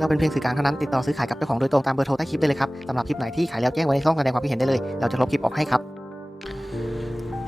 เราเป็นเพียงสื่อกลางเท่านั้นติดต่อซื้อขายกับเจ้าของโดยตรงตามเบอร์โทรใต้คลิปได้เลยครับสำหรับคลิปไหนที่ขายแล้วแจ้งไว้ในช่องแสดงความคิดเห็นได้เลย เราจะลบคลิปออกให้ครับ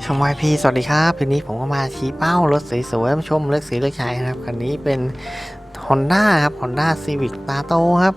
ชมวายพีสวัสดีครับคืนนี้ผมก็มาชี้เป้ารถสวยๆชมเลือกสีเลือกใช้นะครับคันนี้เป็น Honda ครับ Honda Civic ตาโตครับ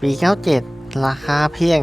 ปี 97 ราคาเพียง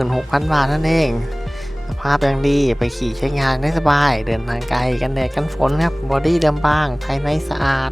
26,000 บาทนั่นเอง สภาพยังดีไปขี่ใช้งานได้สบาย เดินทางไกลกันแดดกันฝนครับ บอดี้เดิมบางภายในสะอาด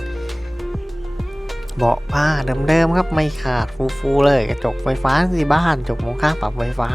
เบาะผ้าเดิมๆครับไม่ขาดฟูๆเลยกระจกไฟฟ้าสีบ้านจกมองข้างปรับไฟฟ้า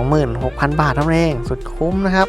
26,000 บาทเท่านั้นเองสุดคุ้มนะครับ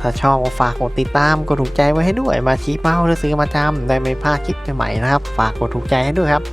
ถ้าชอบก็ฝากกดติดตามกดถูกใจไว้ให้ด้วยมาชี้เป้าหรือซื้อมาจำได้ไม่พลาดคลิปใหม่ๆนะครับ ฝากกดถูกใจให้ด้วยครับ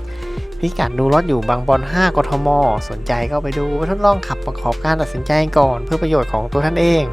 พิกัดดูรถอยู่บางบอน5กทม สนใจก็ไปดูไปทดลองขับประกอบการตัดสินใจก่อนเพื่อประโยชน์ของตัวท่านเอง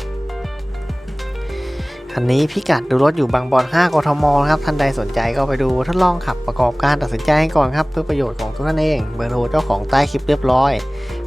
คันนี้พิกัดดูรถอยู่บางบอน 5 กทมนะครับ ท่านใดสนใจก็ไปดูทดลองขับประกอบการตัดสินใจก่อนครับ เพื่อประโยชน์ของตัวท่านเองเบอร์โทรเจ้าของใต้คลิปเรียบร้อย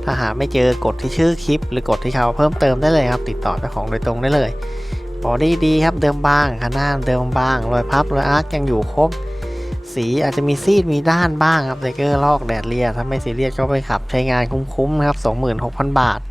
ถ้าหาไม่เจอกดที่ชื่อคลิป หรือกดที่เขาเพิ่มเติมได้เลยครับ ติดต่อเจ้าของโดยตรงได้เลยบอดี้ดีครับเดิมบางคันหน้าเดิมบางรอยพับรอยอาร์คยังอยู่ครบ สีอาจจะมีซีดมีด้านบ้างครับไทเกอร์ลอกแดดเลียถ้าไม่ซีเรียสก็ไปขับใช้งานคุ้มๆครับ 26,000 บาท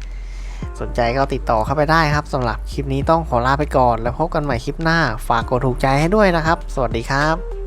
สนใจก็ติดต่อเข้าไปได้ครับสำหรับคลิปนี้ต้องขอลาไปก่อน แล้วพบกันใหม่คลิปหน้า ฝากกดถูกใจให้ด้วยนะครับ สวัสดีครับ